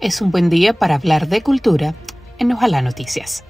Es un buen día para hablar de cultura en Ojalá Noticias.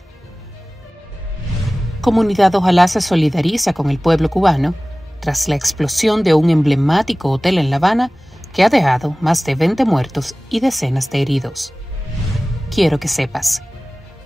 Comunidad Ojalá se solidariza con el pueblo cubano tras la explosión de un emblemático hotel en La Habana que ha dejado más de 20 muertos y decenas de heridos. Quiero que sepas.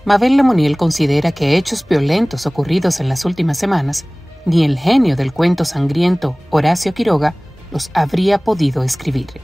Mabel Lemoniel considera que hechos violentos ocurridos en las últimas semanas, ni el genio del cuento sangriento Horacio Quiroga los habría podido escribir.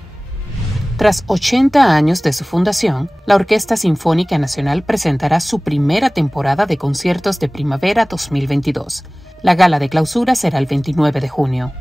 Tras 80 años de su fundación, la Orquesta Sinfónica Nacional presentará su primera temporada de conciertos de primavera 2022. La gala de clausura será el 29 de junio.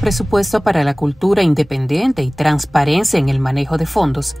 Presupuesto para la cultura independiente y transparencia en el manejo de fondos,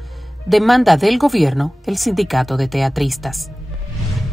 demanda del gobierno el sindicato de teatristas.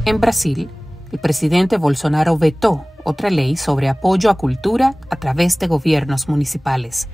En Brasil, el presidente Bolsonaro vetó otra ley sobre apoyo a cultura a través de gobiernos municipales.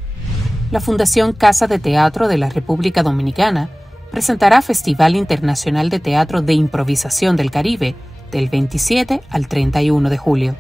La Fundación Casa de Teatro de la República Dominicana presentará Festival Internacional de Teatro de Improvisación del Caribe del 27 al 31 de julio.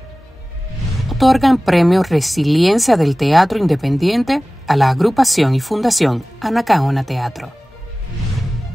Otorgan premio Resiliencia del Teatro Independiente a la agrupación y Fundación Anacaona Teatro.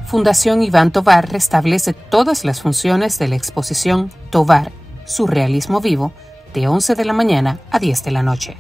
Fundación Iván Tovar restablece todas las funciones de la exposición Tovar, Surrealismo Vivo, de 11 de la mañana a 10 de la noche.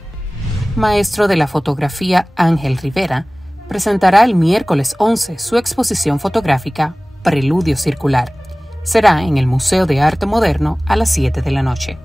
Maestro de la fotografía Ángel Rivera presentará el miércoles 11 su exposición fotográfica Preludio Circular. Será en el Museo de Arte Moderno a las 7 de la noche.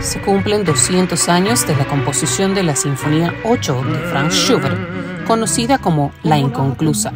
Se cumplen 200 años de la composición de la Sinfonía 8 de Franz Schubert conocida como La Inconclusa,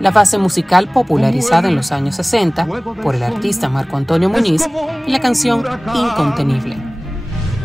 la base musical popularizada en los años 60 por el artista Marco Antonio Muñiz y la canción Incontenible.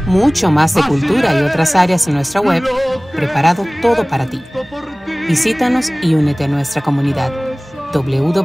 Mucho más de cultura y otras áreas en nuestra web, preparado todo para ti. Visítanos y únete a nuestra comunidad www.ojalá.do.